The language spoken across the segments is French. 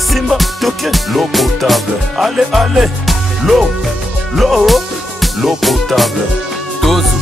simba toke l'eau potable. Allez allez l'eau l'eau l'eau potable. Tozu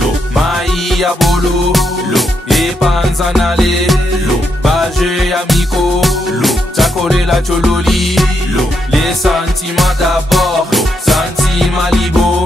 l'eau, mai ya bolo. Lo epanzanale l'eau. baje ya l'eau, lo tsakolela chololi. L'eau. les sentiments d'abord. Sentiments libo.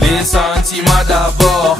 Les sentiments d'abord.